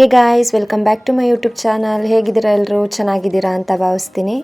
Hey guys welcome back to my YouTube channel ಹೇಗಿದ್ದೀರಾ ಎಲ್ಲರೂ ಚೆನ್ನಾಗಿದ್ದೀರಾ ಅಂತ ಭಾವಿಸ್ತೀನಿ.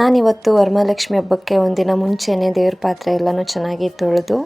ನಾನಿವತ್ತು ವರಮಹಾಲಕ್ಷ್ಮಿ ಹಬ್ಬಕ್ಕೆ ಒಂದಿನ ಮುಂಚೆನೇ ದೇವ್ರ ಪಾತ್ರೆ ಎಲ್ಲನೂ ಚೆನ್ನಾಗಿ ತೊಳೆದು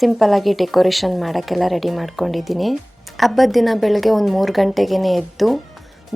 ಸಿಂಪಲ್ಲಾಗಿ ಡೆಕೋರೇಷನ್ ಮಾಡೋಕ್ಕೆಲ್ಲ ರೆಡಿ ಮಾಡ್ಕೊಂಡಿದ್ದೀನಿ. ಹಬ್ಬದ ದಿನ ಬೆಳಗ್ಗೆ ಒಂದು ಮೂರು ಗಂಟೆಗೇ ಎದ್ದು,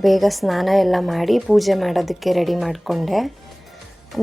ಬೇಗ ಸ್ನಾನ ಎಲ್ಲ ಮಾಡಿ ಪೂಜೆ ಮಾಡೋದಕ್ಕೆ ರೆಡಿ ಮಾಡಿಕೊಂಡೆ.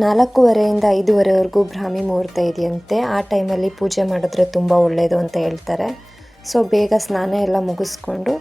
ನಾಲ್ಕೂವರೆಯಿಂದ ಐದೂವರೆವರೆಗೂ ಬ್ರಾಹ್ಮಿ ಮುಹೂರ್ತ ಇದೆಯಂತೆ. ಆ ಟೈಮಲ್ಲಿ ಪೂಜೆ ಮಾಡಿದ್ರೆ ತುಂಬ ಒಳ್ಳೆಯದು ಅಂತ ಹೇಳ್ತಾರೆ. ಸೊ ಬೇಗ ಸ್ನಾನ ಎಲ್ಲ ಮುಗಿಸ್ಕೊಂಡು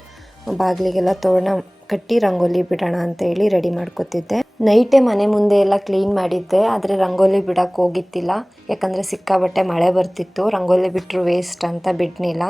ಬಾಗಿಲಿಗೆಲ್ಲ ತೋರಣ, ಕಟ್ಟಿ ರಂಗೋಲಿ ಬಿಡೋಣ ಅಂತ ಹೇಳಿ ರೆಡಿ ಮಾಡ್ಕೊತಿದ್ದೆ. ನೈಟೇ ಮನೆ ಮುಂದೆ ಎಲ್ಲ ಕ್ಲೀನ್ ಮಾಡಿದ್ದೆ, ಆದರೆ ರಂಗೋಲಿ ಬಿಡೋಕ್ಕೆ ಹೋಗಿತ್ತಿಲ್ಲ ಯಾಕಂದರೆ ಸಿಕ್ಕಾಬಟ್ಟೆ ಮಳೆ ಬರ್ತಿತ್ತು, ರಂಗೋಲಿ ಬಿಟ್ಟರು ವೇಸ್ಟ್ ಅಂತ ಬಿಡ್ನಿಲ್ಲ.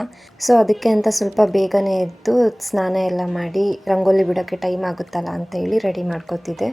ಸೊ ಅದಕ್ಕೆ ಅಂತ ಸ್ವಲ್ಪ ಬೇಗನೆ ಎದ್ದು ಸ್ನಾನ ಎಲ್ಲ ಮಾಡಿ ರಂಗೋಲಿ ಬಿಡೋಕ್ಕೆ ಟೈಮ್ ಆಗುತ್ತಲ್ಲ ಅಂತ ಹೇಳಿ ರೆಡಿ ಮಾಡ್ಕೊತಿದ್ದೆ.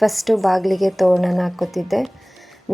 ಫಸ್ಟು ಬಾಗಿಲಿಗೆ ತೋರಣನ ಹಾಕೋತಿದ್ದೆ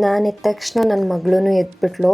ನಾನು ಎದ್ದ ತಕ್ಷಣ ನನ್ನ ಮಗಳೂ ಎದ್ಬಿಟ್ಲು.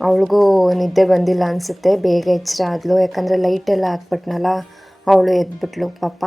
ಅವಳಿಗೂ ನಿದ್ದೆ ಬಂದಿಲ್ಲ ಅನಿಸುತ್ತೆ, ಬೇಗ ಎಚ್ಚರ ಆದಳು ಯಾಕಂದರೆ ಲೈಟೆಲ್ಲ ಹಾಕ್ಬಿಟ್ನಲ್ಲ ಅವಳು ಎದ್ಬಿಟ್ಲು, ಪಾಪ.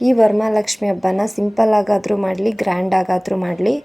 ಈ ವರಮಹಾಲಕ್ಷ್ಮಿ ಹಬ್ಬನ ಸಿಂಪಲ್ ಆಗಾದರೂ ಮಾಡಲಿ, ಗ್ರ್ಯಾಂಡ್ ಆಗಾದರೂ ಮಾಡಲಿ.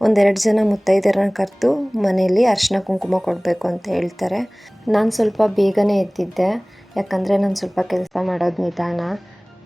ಒಂದೆರಡು ಜನ ಮುತ್ತೈದೆಯರನ್ನ ಕರೆದು ಮನೆಯಲ್ಲಿ ಅರಿಶಿನ ಕುಂಕುಮ ಕೊಡಬೇಕು ಅಂತ ಹೇಳ್ತಾರೆ. ನಾನು ಸ್ವಲ್ಪ ಬೇಗನೆ ಎದ್ದಿದ್ದೆ. ಯಾಕಂದರೆ ನಾನು ಸ್ವಲ್ಪ ಕೆಲಸ ಮಾಡೋದು ನಿಧಾನ.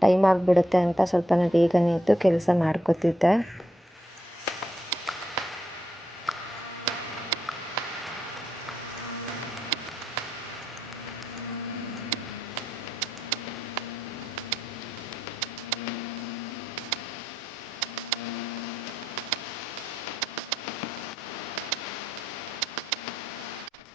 ಟೈಮ್ ಆಗಿಬಿಡುತ್ತೆ ಅಂತ ಸ್ವಲ್ಪ ನಾನು ಬೇಗನೆ ಎದ್ದು ಕೆಲಸ ಮಾಡ್ಕೋತಿದ್ದೆ.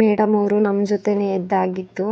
ಮೇಡಮ್ ಅವರು ನಮ್ಮ ಜೊತೆನೇ ಎದ್ದಾಗಿತ್ತು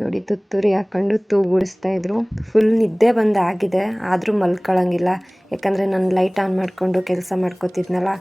ನೋಡಿ ತುತ್ತೂರಿ ಹಾಕೊಂಡು ತೂಗುಡಿಸ್ತಾ ಇದ್ರು. ಫುಲ್ ನಿದ್ದೆ ಬಂದು ಆಗಿದೆ. ಆದರೂ ಮಲ್ಕೊಳ್ಳೋಂಗಿಲ್ಲ ಯಾಕಂದರೆ ನಾನು ಲೈಟ್ ಆನ್ ಮಾಡಿಕೊಂಡು ಕೆಲಸ ಮಾಡ್ಕೋತಿದ್ನಲ್ಲ,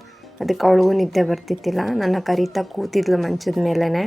ಅದಕ್ಕೆ ಅವಳಿಗೂ ನಿದ್ದೆ ಬರ್ತಿತ್ತಿಲ್ಲ ನನ್ನ ಕರೀತಾ ಕೂತಿದ್ಲು ಮಂಚದ ಮೇಲೇ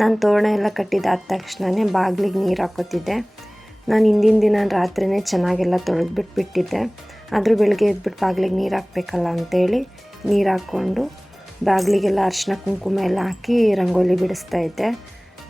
ನಾನು ತೋರಣ ಎಲ್ಲ ಕಟ್ಟಿದಾದ ತಕ್ಷಣವೇ ಬಾಗಿಲಿಗೆ ನೀರು ಹಾಕೋತಿದ್ದೆ. ನಾನು ಹಿಂದಿನ ದಿನ ರಾತ್ರಿನೇ ಚೆನ್ನಾಗೆಲ್ಲ ತೊಳೆದ್ಬಿಟ್ಬಿಟ್ಟಿದ್ದೆ. ಆದರೂ ಬೆಳಗ್ಗೆ ಎದ್ಬಿಟ್ಟು ಬಾಗಿಲಿಗೆ ನೀರು ಹಾಕ್ಬೇಕಲ್ಲ ಅಂತೇಳಿ ನೀರು ಹಾಕ್ಕೊಂಡು ಬಾಗಿಲಿಗೆಲ್ಲ ಅರಿಶಿನ ಕುಂಕುಮ ಎಲ್ಲ ಹಾಕಿ ರಂಗೋಲಿ ಬಿಡಿಸ್ತಾ ಇದ್ದೆ.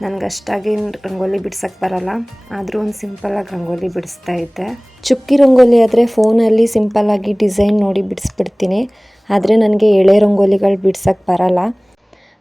ನನಗೆ ಅಷ್ಟಾಗಿ ರಂಗೋಲಿ ಬಿಡ್ಸಕ್ಕೆ ಬರಲ್ಲ, ಆದರೂ ಒಂದು ಸಿಂಪಲ್ಲಾಗಿ ರಂಗೋಲಿ ಬಿಡಿಸ್ತಾ ಇದ್ದೆ. ಚುಕ್ಕಿ ರಂಗೋಲಿ ಆದರೆ ಫೋನಲ್ಲಿ ಸಿಂಪಲ್ಲಾಗಿ ಡಿಸೈನ್ ನೋಡಿ ಬಿಡಿಸ್ಬಿಡ್ತೀನಿ, ಆದರೆ ನನಗೆ ಎಳೆ ರಂಗೋಲಿಗಳು ಬಿಡ್ಸಕ್ಕೆ ಬರಲ್ಲ.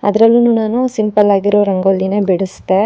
ಅದರಲ್ಲೂ ನಾನು ಸಿಂಪಲ್ಲಾಗಿರೋ ರಂಗೋಲಿನೇ ಬಿಡಿಸ್ದೆ.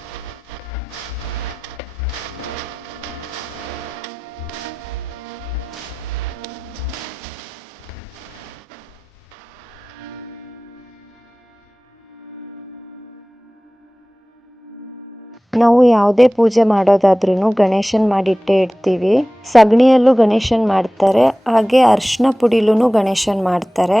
ನಾವು ಯಾವುದೇ ಪೂಜೆ ಮಾಡೋದಾದ್ರೂ ಗಣೇಶನ್ ಮಾಡಿಟ್ಟೇ ಇಡ್ತೀವಿ. ಸಗಣಿಯಲ್ಲೂ ಗಣೇಶನ್ ಮಾಡ್ತಾರೆ, ಹಾಗೆ ಅರ್ಶಿನ ಪುಡಿಲೂ ಗಣೇಶನ್ ಮಾಡ್ತಾರೆ.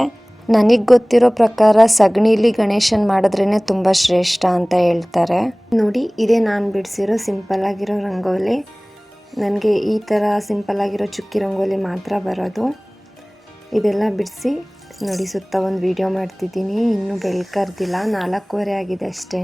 ನನಗೆ ಗೊತ್ತಿರೋ ಪ್ರಕಾರ ಸಗಣಿಲಿ ಗಣೇಶನ್ ಮಾಡಿದ್ರೇ ತುಂಬ ಶ್ರೇಷ್ಠ ಅಂತ ಹೇಳ್ತಾರೆ. ನೋಡಿ, ಇದೇ ನಾನು ಬಿಡಿಸಿರೋ ಸಿಂಪಲ್ ಆಗಿರೋ ರಂಗೋಲಿ. ನನಗೆ ಈ ಥರ ಸಿಂಪಲ್ ಆಗಿರೋ ಚುಕ್ಕಿ ರಂಗೋಲಿ ಮಾತ್ರ ಬರೋದು. ಇದೆಲ್ಲ ಬಿಡಿಸಿ ನೋಡಿ ಸುತ್ತ ಒಂದು ವಿಡಿಯೋ ಮಾಡ್ತಿದ್ದೀನಿ. ಇನ್ನೂ ಬೆಳ್ಕರ್ದಿಲ್ಲ ನಾಲ್ಕೂವರೆ ಆಗಿದೆ ಅಷ್ಟೇ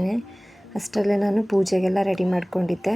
ಅಷ್ಟರಲ್ಲೇ ನಾನು ಪೂಜೆಗೆಲ್ಲ ರೆಡಿ ಮಾಡ್ಕೊಂಡಿದ್ದೆ.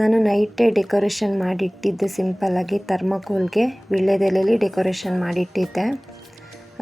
ನಾನು ನೈಟೇ ಡೆಕೋರೇಷನ್ ಮಾಡಿಟ್ಟಿದ್ದೆ ಸಿಂಪಲ್ಲಾಗಿ ಥರ್ಮಕೋಲ್ಗೆ ವೀಳ್ಯದೆಲೆಯಲ್ಲಿ ಡೆಕೋರೇಷನ್ ಮಾಡಿಟ್ಟಿದ್ದೆ.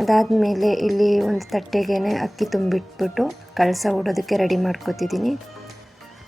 ಅದಾದಮೇಲೆ ಇಲ್ಲಿ ಒಂದು ತಟ್ಟೆಗೆ ಅಕ್ಕಿ ತುಂಬಿಟ್ಬಿಟ್ಟು ಕಳಸ ಉಡೋದಕ್ಕೆ ರೆಡಿ ಮಾಡ್ಕೊತಿದ್ದೀನಿ.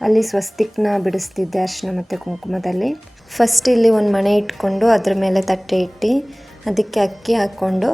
ಅಲ್ಲಿ ಸ್ವಸ್ತಿಕ್ನ ಬಿಡಿಸ್ತಿದ್ದೆ ಅರ್ಶಿನ ಮತ್ತು ಕುಂಕುಮದಲ್ಲಿ. ಫಸ್ಟ್ ಇಲ್ಲಿ ಒಂದು ಮಣೆ ಇಟ್ಕೊಂಡು ಅದ್ರ ಮೇಲೆ ತಟ್ಟೆ ಇಟ್ಟು, ಅದಕ್ಕೆ ಅಕ್ಕಿ ಹಾಕ್ಕೊಂಡು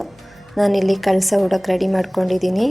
ನಾನಿಲ್ಲಿ ಕಳಸ ಉಡೋಕ್ಕೆ ರೆಡಿ ಮಾಡ್ಕೊಂಡಿದ್ದೀನಿ.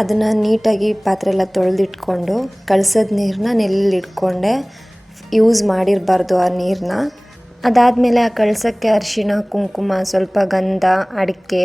ಅದನ್ನು ನೀಟಾಗಿ ಪಾತ್ರೆ ಎಲ್ಲ ತೊಳೆದಿಟ್ಕೊಂಡು ಕಳ್ಸದ ನೀರನ್ನ ನೆಲ್ಲಿಟ್ಕೊಂಡೆ ಯೂಸ್ ಮಾಡಿರಬಾರ್ದು ಆ ನೀರನ್ನ ಅದಾದಮೇಲೆ ಆ ಕಳ್ಸಕ್ಕೆ ಅರಿಶಿಣ, ಕುಂಕುಮ, ಸ್ವಲ್ಪ ಗಂಧ, ಅಡಿಕೆ,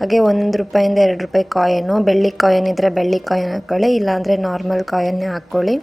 ಹಾಗೆ ಒಂದು ರೂಪಾಯಿಂದ ಎರಡು ರೂಪಾಯಿ ಕಾಯಿನು, ಬೆಳ್ಳಿ ಕಾಯಿನ್ ಇದ್ದರೆ ಬೆಳ್ಳಿ ಕಾಯಿನ್ ಹಾಕ್ಕೊಳ್ಳಿ ಇಲ್ಲಾಂದರೆ ನಾರ್ಮಲ್ ಕಾಯನ್ನೇ ಹಾಕ್ಕೊಳ್ಳಿ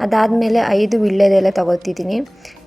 ಅದಾದಮೇಲೆ ಐದು ವೀಳ್ಯದೆಲೆ ತೊಗೋತಿದ್ದೀನಿ.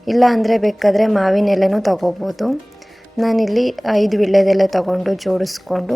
ಇಲ್ಲ ಅಂದರೆ ಬೇಕಾದರೆ ಮಾವಿನ ಎಲೆನೂ ತೊಗೋಬೋದು. ನಾನಿಲ್ಲಿ ಐದು ವೀಳ್ಯದೆಲೆ ತೊಗೊಂಡು ಜೋಡಿಸ್ಕೊಂಡು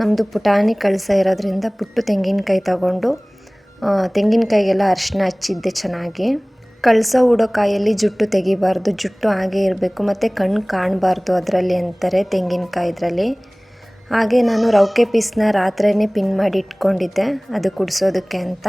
ನಮ್ಮದು ಪುಟಾಣಿ ಕಳಸ ಇರೋದ್ರಿಂದ ಪುಟ್ಟು ತೆಂಗಿನಕಾಯಿ ತಗೊಂಡು ತೆಂಗಿನಕಾಯಿಗೆಲ್ಲ ಅರಿಶಿನ ಹಚ್ಚಿದ್ದೆ ಚೆನ್ನಾಗಿ. ಕಳಸ ಉಡೋಕಾಯಲ್ಲಿ ಜುಟ್ಟು ತೆಗಿಬಾರ್ದು, ಜುಟ್ಟು ಹಾಗೆ ಇರಬೇಕು, ಮತ್ತು ಕಣ್ಣು ಕಾಣಬಾರ್ದು ಅದರಲ್ಲಿ ಅಂತಾರೆ ತೆಂಗಿನಕಾಯಿ ಇದರಲ್ಲಿ. ಹಾಗೆ ನಾನು ರೌಕೆ ಪೀಸ್ನ ರಾತ್ರಿಯೇ ಪಿನ್ ಮಾಡಿ ಇಟ್ಕೊಂಡಿದ್ದೆ, ಅದು ಕುಡಿಸೋದಕ್ಕೆ ಅಂತ.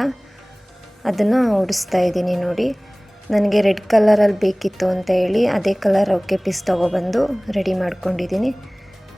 ಅದನ್ನು ಉಡಿಸ್ತಾ ಇದ್ದೀನಿ ನೋಡಿ. ನನಗೆ ರೆಡ್ ಕಲರಲ್ಲಿ ಬೇಕಿತ್ತು ಅಂತ ಹೇಳಿ ಅದೇ ಕಲರ್ ರೌಕೆ ಪೀಸ್ ತೊಗೊಬಂದು ರೆಡಿ ಮಾಡ್ಕೊಂಡಿದ್ದೀನಿ.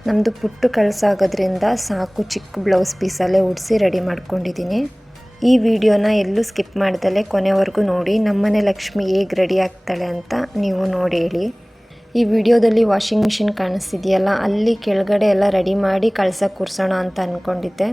ನಮ್ಮದು ಪುಟ್ಟು ಕಳ್ಸಾಗೋದ್ರಿಂದ ಸಾಕು ಚಿಕ್ಕ ಬ್ಲೌಸ್ ಪೀಸಲ್ಲೇ ಉಡಿಸಿ ರೆಡಿ ಮಾಡ್ಕೊಂಡಿದ್ದೀನಿ. ಈ ವಿಡಿಯೋನ ಎಲ್ಲೂ ಸ್ಕಿಪ್ ಮಾಡ್ದಲೇ ಕೊನೆವರೆಗೂ ನೋಡಿ, ನಮ್ಮನೆ ಲಕ್ಷ್ಮಿ ಹೇಗೆ ರೆಡಿ ಆಗ್ತಾಳೆ ಅಂತ ನೀವು ನೋಡಿ ಹೇಳಿ. ಈ ವಿಡಿಯೋದಲ್ಲಿ ವಾಷಿಂಗ್ ಮಿಷಿನ್ ಕಾಣಿಸ್ತಿದೆಯಲ್ಲ, ಅಲ್ಲಿ ಕೆಳಗಡೆ ಎಲ್ಲ ರೆಡಿ ಮಾಡಿ ಕಳ್ಸಕ್ಕೆ ಕೂರ್ಸೋಣ ಅಂತ ಅಂದ್ಕೊಂಡಿದ್ದೆ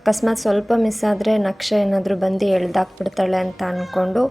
ಅಕಸ್ಮಾತ್ ಸ್ವಲ್ಪ ಮಿಸ್ ಆದರೆ ನಕ್ಷೆ ಏನಾದರೂ ಬಂದು ಎಳ್ದಾಕ್ಬಿಡ್ತಾಳೆ ಅಂತ ಅಂದ್ಕೊಂಡು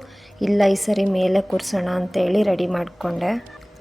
ಇಲ್ಲ ಈ ಸರಿ ಮೇಲೆ ಕೂರ್ಸೋಣ ಅಂತೇಳಿ ರೆಡಿ ಮಾಡಿಕೊಂಡೆ.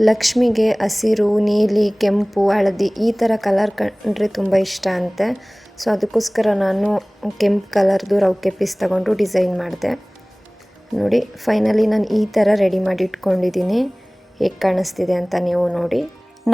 ಲಕ್ಷ್ಮಿಗೆ ಹಸಿರು, ನೀಲಿ, ಕೆಂಪು, ಹಳದಿ ಈ ಥರ ಕಲರ್ ಕಂಡ್ರೆ ತುಂಬ ಇಷ್ಟ ಅಂತೆ. ಸೊ ಅದಕ್ಕೋಸ್ಕರ ನಾನು ಕೆಂಪು ಕಲರ್ದು ರೌಕೆ ಪೀಸ್ ತಗೊಂಡು ಡಿಸೈನ್ ಮಾಡಿದೆ. ನೋಡಿ ಫೈನಲಿ ನಾನು ಈ ಥರ ರೆಡಿ ಮಾಡಿ ಇಟ್ಕೊಂಡಿದ್ದೀನಿ. ಹೇಗೆ ಕಾಣಿಸ್ತಿದೆ ಅಂತ ನೀವು ನೋಡಿ.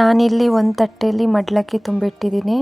ನಾನಿಲ್ಲಿ ಒಂದು ತಟ್ಟೆಯಲ್ಲಿ ಮಡ್ಲಕ್ಕಿ ತುಂಬಿಟ್ಟಿದ್ದೀನಿ.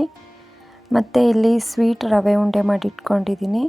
ಮತ್ತು ಇಲ್ಲಿ ಸ್ವೀಟ್ ರವೆ ಉಂಡೆ ಮಾಡಿ ಇಟ್ಕೊಂಡಿದ್ದೀನಿ.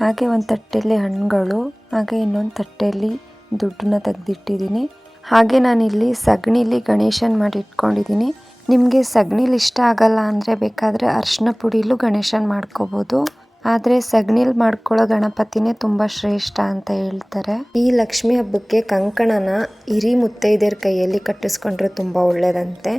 ಹಾಗೆ ಒಂದು ತಟ್ಟೆಯಲ್ಲಿ ಹಣ್ಣುಗಳು, ಹಾಗೆ ಇನ್ನೊಂದು ತಟ್ಟೆಯಲ್ಲಿ ದುಡ್ಡನ್ನ ತೆಗೆದಿಟ್ಟಿದ್ದೀನಿ. ಹಾಗೆ ನಾನಿಲ್ಲಿ ಸಗಣಿಲಿ ಗಣೇಶನ ಮಾಡಿ ಇಟ್ಕೊಂಡಿದ್ದೀನಿ ನಿಮಗೆ ಸಗಣಿಲಿ ಇಷ್ಟ ಆಗಲ್ಲ ಅಂದರೆ ಬೇಕಾದರೆ ಅರ್ಶಿನ ಪುಡಿಲೂ ಗಣೇಶನ ಮಾಡ್ಕೋಬೋದು. ಆದರೆ ಸಗಣಿಲಿ ಮಾಡ್ಕೊಳ್ಳೋ ಗಣಪತಿನೇ ತುಂಬ ಶ್ರೇಷ್ಠ ಅಂತ ಹೇಳ್ತಾರೆ. ಈ ಲಕ್ಷ್ಮಿ ಹಬ್ಬಕ್ಕೆ ಕಂಕಣನ ಹಿರಿ ಮುತ್ತೈದೆಯರ ಕೈಯಲ್ಲಿ ಕಟ್ಟಿಸ್ಕೊಂಡ್ರೆ ತುಂಬ ಒಳ್ಳೆಯದಂತೆ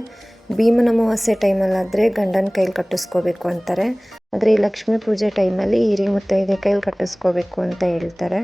ಭೀಮನ ಅಮಾವಾಸ್ಯೆ ಟೈಮಲ್ಲಾದರೆ ಗಂಡನ ಕೈಲಿ ಕಟ್ಟಿಸ್ಕೋಬೇಕು ಅಂತಾರೆ. ಆದರೆ ಈ ಲಕ್ಷ್ಮೀ ಪೂಜೆ ಟೈಮಲ್ಲಿ ಹಿರಿ ಮುತ್ತೈದೆ ಕೈಲಿ ಕಟ್ಟಿಸ್ಕೋಬೇಕು ಅಂತ ಹೇಳ್ತಾರೆ.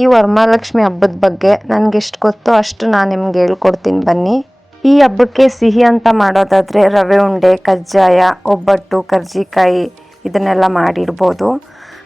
ಈ ವರಮಹಾಲಕ್ಷ್ಮಿ ಹಬ್ಬದ ಬಗ್ಗೆ ನನಗೆ ಎಷ್ಟು ಗೊತ್ತೋ ಅಷ್ಟು ನಾನು ನಿಮ್ಗೆ ಹೇಳ್ಕೊಡ್ತೀನಿ ಬನ್ನಿ. ಈ ಹಬ್ಬಕ್ಕೆ ಸಿಹಿ ಅಂತ ಮಾಡೋದಾದರೆ ರವೆ ಉಂಡೆ, ಕಜ್ಜಾಯ, ಒಬ್ಬಟ್ಟು, ಕರ್ಜಿಕಾಯಿ ಇದನ್ನೆಲ್ಲ ಮಾಡಿಡ್ಬೋದು.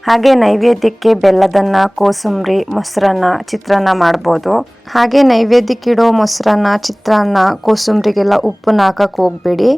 ಹಾಗೆ ನೈವೇದ್ಯಕ್ಕೆ ಬೆಲ್ಲದನ್ನ, ಕೋಸಂಬರಿ, ಮೊಸರನ್ನ, ಚಿತ್ರಾನ್ನ ಮಾಡ್ಬೋದು. ಹಾಗೆ ನೈವೇದ್ಯಕ್ಕಿಡೋ ಮೊಸರನ್ನ, ಚಿತ್ರಾನ್ನ, ಕೋಸಂಬರಿಗೆಲ್ಲ ಉಪ್ಪನ್ನ ಹಾಕಕ್ಕೆ ಹೋಗಬೇಡಿ.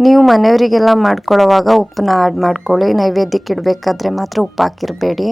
ನೀವು ಮನೆಯವರಿಗೆಲ್ಲ ಮಾಡ್ಕೊಳ್ಳೋವಾಗ ಉಪ್ಪನ್ನ ಆ್ಯಡ್ ಮಾಡ್ಕೊಳ್ಳಿ. ನೈವೇದ್ಯಕ್ಕೆ ಇಡಬೇಕಾದ್ರೆ ಮಾತ್ರ ಉಪ್ಪು ಹಾಕಿರಬೇಡಿ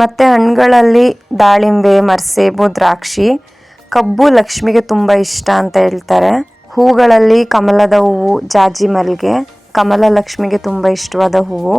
ಮತ್ತು ಹಣ್ಣುಗಳಲ್ಲಿ ದಾಳಿಂಬೆ ಮರಸೇಬು ದ್ರಾಕ್ಷಿ, ಕಬ್ಬು ಲಕ್ಷ್ಮಿಗೆ ತುಂಬ ಇಷ್ಟ ಅಂತ ಹೇಳ್ತಾರೆ. ಹೂಗಳಲ್ಲಿ ಕಮಲದ ಹೂವು, ಜಾಜಿ ಮಲ್ಲಿಗೆ, ಕಮಲ ಲಕ್ಷ್ಮಿಗೆ ತುಂಬ ಇಷ್ಟವಾದ ಹೂವು.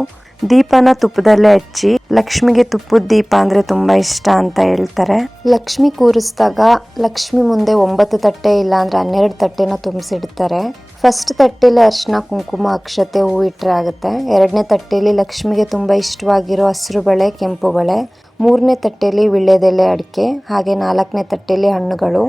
ದೀಪನ ತುಪ್ಪದಲ್ಲೇ ಹಚ್ಚಿ ಲಕ್ಷ್ಮಿಗೆ ತುಪ್ಪದ ದೀಪ ಅಂದರೆ ತುಂಬ ಇಷ್ಟ ಅಂತ ಹೇಳ್ತಾರೆ. ಲಕ್ಷ್ಮಿ ಕೂರಿಸಿದಾಗ ಲಕ್ಷ್ಮಿ ಮುಂದೆ ಒಂಬತ್ತು ತಟ್ಟೆ ಇಲ್ಲ ಅಂದರೆ ಹನ್ನೆರಡು ತಟ್ಟೆನ ತುಂಬಿಸಿಡ್ತಾರೆ. ಫಸ್ಟ್ ತಟ್ಟೆಯಲ್ಲಿ ಅರಿಶಿನ ಕುಂಕುಮ, ಅಕ್ಷತೆ ಹೂ ಇಟ್ಟರೆ ಆಗುತ್ತೆ. ಎರಡನೇ ತಟ್ಟೆಯಲ್ಲಿ ಲಕ್ಷ್ಮಿಗೆ ತುಂಬ ಇಷ್ಟವಾಗಿರೋ ಹಸಿರು ಬಳೆ, ಕೆಂಪು ಬಳೆ. ಮೂರನೇ ತಟ್ಟೆಯಲ್ಲಿ ವಿಳ್ಯದೆಲೆ ಅಡಿಕೆ, ಹಾಗೆ ನಾಲ್ಕನೇ ತಟ್ಟೆಯಲ್ಲಿ ಹಣ್ಣುಗಳು.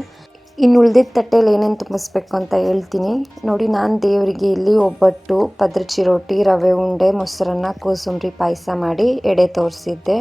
ಇನ್ನು ಉಳಿದಿದ್ದ ತಟ್ಟೆಯಲ್ಲಿ ಏನೇನು ತುಂಬಿಸ್ಬೇಕು ಅಂತ ಹೇಳ್ತೀನಿ. ನೋಡಿ, ನಾನು ದೇವರಿಗೆ ಇಲ್ಲಿ ಒಬ್ಬಟ್ಟು ಪದ್ರ ಚಿರೋಟಿ ರವೆ ಉಂಡೆ, ಮೊಸರನ್ನ, ಕೋಸಂಬರಿ ಪಾಯಸ ಮಾಡಿ ಎಡೆ ತೋರಿಸಿದ್ದೆ.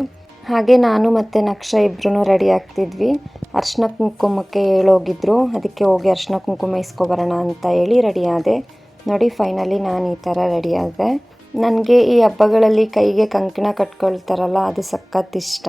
ಹಾಗೆ ನಾನು ಮತ್ತು ನಕ್ಷ ಇಬ್ಬರೂ ರೆಡಿ ಆಗ್ತಿದ್ವಿ. ಅರ್ಶಿನ ಕುಂಕುಮಕ್ಕೆ ಹೇಳೋಗಿದ್ರು ಅದಕ್ಕೆ ಹೋಗಿ ಅರ್ಶಿನ ಕುಂಕುಮ ಇಸ್ಕೊಬರೋಣ ಅಂತ ಹೇಳಿ ರೆಡಿ ಆದೆ. ನೋಡಿ ಫೈನಲಿ ನಾನು ಈ ಥರ ರೆಡಿ ಆದೆ. ನನಗೆ ಈ ಹಬ್ಬಗಳಲ್ಲಿ ಕೈಗೆ ಕಂಕಣ ಕಟ್ಕೊಳ್ತಾರಲ್ಲ, ಅದು ಸಖತ್ ಇಷ್ಟ.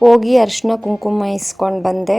ಹೋಗಿ ಅರ್ಶಿನ ಕುಂಕುಮ ಇಸ್ಕೊಂಡು ಬಂದೆ.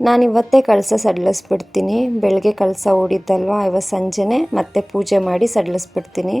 ನಾನು ಇವತ್ತೇ ಕಳಸ ಸಡ್ಲಿಸ್ಬಿಡ್ತೀನಿ. ಬೆಳಗ್ಗೆ ಕಳಸ ಓಡಿದ್ದಲ್ವ ಇವತ್ತು ಸಂಜೆನೆ ಮತ್ತೆ ಪೂಜೆ ಮಾಡಿ ಸಡ್ಲಿಸ್ಬಿಡ್ತೀನಿ.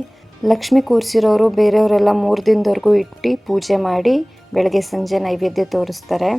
ಲಕ್ಷ್ಮಿ ಕೂರಿಸಿರೋರು ಬೇರೆಯವರೆಲ್ಲ ಮೂರು ದಿನದವರೆಗೂ ಇಟ್ಟು ಪೂಜೆ ಮಾಡಿ ಬೆಳಗ್ಗೆ ಸಂಜೆ ನೈವೇದ್ಯ ತೋರಿಸ್ತಾರೆ.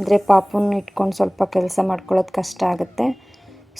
ಅಂದರೆ ಪಾಪುನ ಇಟ್ಕೊಂಡು ಸ್ವಲ್ಪ ಕೆಲಸ ಮಾಡ್ಕೊಳ್ಳೋದು ಕಷ್ಟ ಆಗುತ್ತೆ.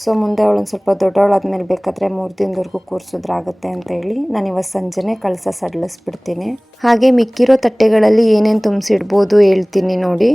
ಸೊ ಮುಂದೆ ಅವಳೊಂದು ಸ್ವಲ್ಪ ದೊಡ್ಡವಳಾದ್ಮೇಲೆ ಬೇಕಾದರೆ ಮೂರು ದಿನದವರೆಗೂ ಕೂರಿಸಿದ್ರಾಗುತ್ತೆ ಅಂತ ಹೇಳಿ ನಾನು ಇವತ್ತು ಸಂಜೆನೇ ಕಳಸ ಸಡ್ಲಿಸ್ಬಿಡ್ತೀನಿ. ಹಾಗೆ ಮಿಕ್ಕಿರೋ ತಟ್ಟೆಗಳಲ್ಲಿ ಏನೇನು ತುಂಬಿಸಿಡ್ಬೋದು ಹೇಳ್ತೀನಿ ನೋಡಿ.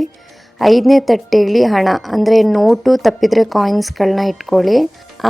ಐದನೇ ತಟ್ಟೆಯಲ್ಲಿ ಹಣ, ಅಂದರೆ ನೋಟು ತಪ್ಪಿದರೆ ಕಾಯಿನ್ಸ್ಗಳನ್ನ ಇಟ್ಕೊಳ್ಳಿ.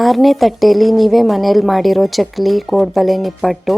ಆರನೇ ತಟ್ಟೆಯಲ್ಲಿ ನೀವೇ ಮನೇಲಿ ಮಾಡಿರೋ ಚಕ್ಲಿ ಕೋಡ್ಬಲೆ ನಿಪ್ಪಟ್ಟು.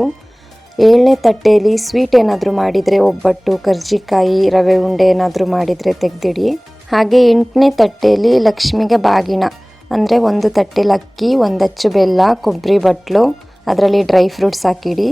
ಏಳನೇ ತಟ್ಟೆಯಲ್ಲಿ ಸ್ವೀಟ್ ಏನಾದರೂ ಮಾಡಿದರೆ ಒಬ್ಬಟ್ಟು, ಕರ್ಜಿಕಾಯಿ, ರವೆ ಉಂಡೆ ಏನಾದರೂ ಮಾಡಿದರೆ ತೆಗೆದಿಡಿ. ಹಾಗೆ ಎಂಟನೇ ತಟ್ಟೆಯಲ್ಲಿ ಲಕ್ಷ್ಮಿಗೆ ಬಾಗಿನ ಅಂದರೆ ಒಂದು ತಟ್ಟೆಲಿ ಅಕ್ಕಿ ಒಂದು ಅಚ್ಚು ಬೆಲ್ಲ, ಕೊಬ್ಬರಿ ಬಟ್ಲು, ಅದರಲ್ಲಿ ಡ್ರೈ ಫ್ರೂಟ್ಸ್ ಹಾಕಿಡಿ.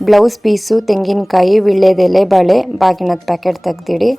ಬ್ಲೌಸ್ ಪೀಸು ತೆಂಗಿನಕಾಯಿ ವಿಳ್ಯದೆಲೆ ಬಳೆ ಬಾಗಿನದ ಪ್ಯಾಕೆಟ್ ತೆಗೆದಿಡಿ.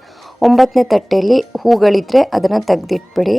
ಒಂಬತ್ತನೇ ತಟ್ಟೆಯಲ್ಲಿ ಹೂಗಳಿದ್ರೆ ಅದನ್ನು ತೆಗೆದಿಟ್ಬಿಡಿ.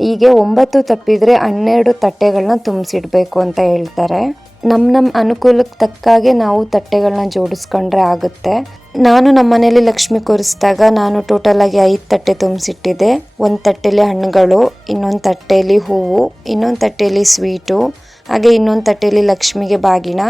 ಹೀಗೆ ಒಂಬತ್ತು ತಪ್ಪಿದರೆ ಹನ್ನೆರಡು ತಟ್ಟೆಗಳನ್ನ ತುಂಬಿಸಿಡ್ಬೇಕು ಅಂತ ಹೇಳ್ತಾರೆ. ನಮ್ಮ ನಮ್ಮ ಅನುಕೂಲಕ್ಕೆ ತಕ್ಕಾಗೆ ನಾವು ತಟ್ಟೆಗಳನ್ನ ಜೋಡಿಸ್ಕೊಂಡ್ರೆ ಆಗುತ್ತೆ. ನಾನು ನಮ್ಮ ಮನೇಲಿ ಲಕ್ಷ್ಮಿ ಕೂರಿಸಿದಾಗ ನಾನು ಟೋಟಲಾಗಿ ಐದು ತಟ್ಟೆ ತುಂಬಿಸಿಟ್ಟಿದ್ದೆ. ಒಂದು ತಟ್ಟೆಲಿ ಹಣ್ಣುಗಳು, ಇನ್ನೊಂದು ತಟ್ಟೆಯಲ್ಲಿ ಹೂವು, ಇನ್ನೊಂದು ತಟ್ಟೆಯಲ್ಲಿ ಸ್ವೀಟು, ಹಾಗೆ ಇನ್ನೊಂದು ತಟ್ಟೆಯಲ್ಲಿ ಲಕ್ಷ್ಮಿಗೆ ಬಾಗಿನ,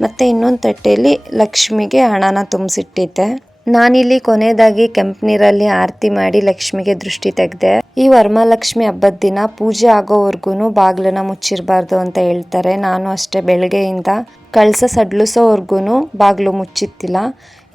ಮತ್ತು ಇನ್ನೊಂದು ತಟ್ಟೆಯಲ್ಲಿ ಲಕ್ಷ್ಮಿಗೆ ಹಣನ ತುಂಬಿಸಿಟ್ಟಿದ್ದೆ. ನಾನಿಲ್ಲಿ ಕೊನೆಯದಾಗಿ ಕೆಂಪು ನೀರಲ್ಲಿ ಆರತಿ ಮಾಡಿ ಲಕ್ಷ್ಮಿಗೆ ದೃಷ್ಟಿ ತೆಗೆದೆ, ಈ ವರಮಹಾಲಕ್ಷ್ಮಿ ಹಬ್ಬದ ದಿನ ಪೂಜೆ ಆಗೋವರೆಗೂ ಬಾಗಿಲನ್ನ ಮುಚ್ಚಿರಬಾರ್ದು ಅಂತ ಹೇಳ್ತಾರೆ. ನಾನು ಅಷ್ಟೇ ಬೆಳಗ್ಗೆಯಿಂದ ಕಳಸ ಸಡ್ಲಿಸೋವರೆಗೂ ಬಾಗಿಲು ಮುಚ್ಚಿತ್ತಿಲ್ಲ.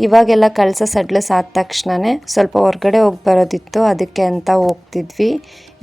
ಇವಾಗೆಲ್ಲ ಕಳಸ ಸಡ್ಲಿಸ್ ಆದ ತಕ್ಷಣವೇ ಸ್ವಲ್ಪ ಹೊರಗಡೆ ಹೋಗಿ ಬರೋದಿತ್ತು, ಅದಕ್ಕೆ ಅಂತ ಹೋಗ್ತಿದ್ವಿ.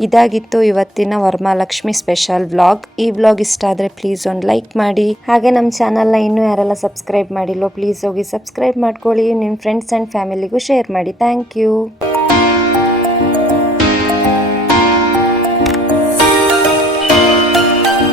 ಇದಾಗಿತ್ತು ಇವತ್ತಿನ ವರಮಹಾಲಕ್ಷ್ಮಿ ಸ್ಪೆಷಲ್ ವ್ಲಾಗ್. ಈ ವ್ಲಾಗ್ ಇಷ್ಟ ಆದರೆ ಪ್ಲೀಸ್ ಒಂದು ಲೈಕ್ ಮಾಡಿ. ಹಾಗೆ ನಮ್ಮ ಚಾನಲ್ನ ಇನ್ನೂ ಯಾರೆಲ್ಲ ಸಬ್ಸ್ಕ್ರೈಬ್ ಮಾಡಿಲ್ಲೋ ಪ್ಲೀಸ್ ಹೋಗಿ ಸಬ್ಸ್ಕ್ರೈಬ್ ಮಾಡ್ಕೊಳ್ಳಿ. ನಿಮ್ಮ ಫ್ರೆಂಡ್ಸ್ ಆ್ಯಂಡ್ ಫ್ಯಾಮಿಲಿಗೂ ಶೇರ್ ಮಾಡಿ. Thank you.